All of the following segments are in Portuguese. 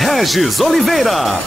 Regis Oliveira.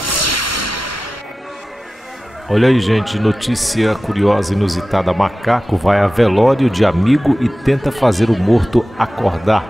Olha aí, gente, notícia curiosa, inusitada. Macaco vai a velório de amigo e tenta fazer o morto acordar.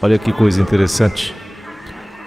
Olha que coisa interessante.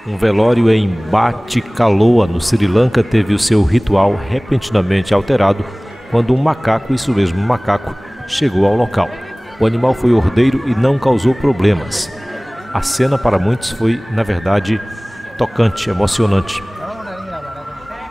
Um velório em Batikaloa, no Sri Lanka, teve o seu ritual repentinamente alterado quando um macaco, isso mesmo, um macaco, chegou ao local. O animal foi ordeiro e não causou problemas. A cena para muitos foi, na verdade, tocante, emocionante.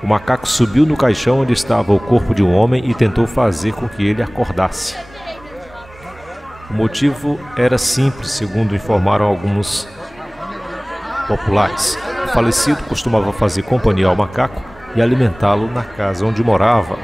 O macaco subiu no caixão onde estava o corpo de um homem e tentou fazer com que ele acordasse. O motivo era simples, segundo informaram alguns populares. O falecido costumava fazer companhia ao macaco e alimentá-lo na casa onde morava.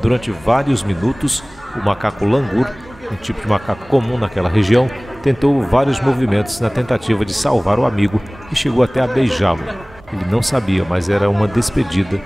Durante vários minutos, o macaco langur, um tipo de macaco comum naquela região, tentou vários movimentos na tentativa de salvar o amigo e chegou até a beijá-lo. Ele não sabia, mas era uma despedida.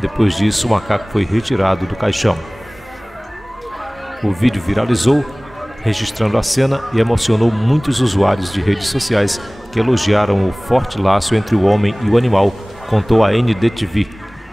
Depois disso, o macaco foi retirado do caixão. O vídeo viralizou, registrando a cena e emocionou muitos usuários de redes sociais que elogiaram o forte laço entre o homem e o animal, contou a NDTV.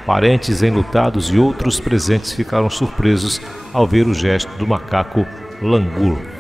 Parentes enlutados e outros presentes ficaram surpresos ao ver o gesto do macaco langulo.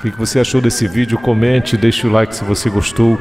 O que você achou desse vídeo? Comente, deixe o like se você gostou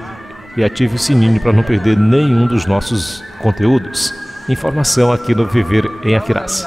e ative o sininho para não perder nenhum dos nossos conteúdos. Informação aqui no Viver em Aquiraz.